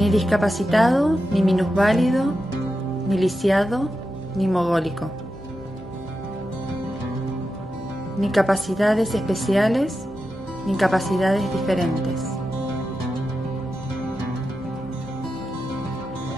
Ni discapacitado, ni minusválido, ni lisiado, ni mogólico. Ni capacidades especiales, ni capacidades diferentes.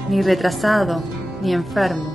Ni retrasado, ni enfermo.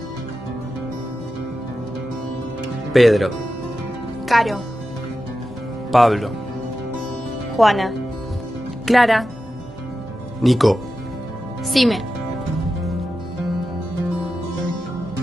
Pedro, Caro, Pablo, Juana, Clara, Nico, Sime,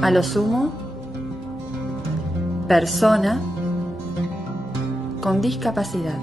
a lo sumo, persona con discapacidad.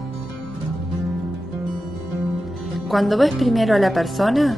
Cuando ves primero a la persona,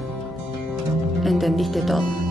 entendiste todo.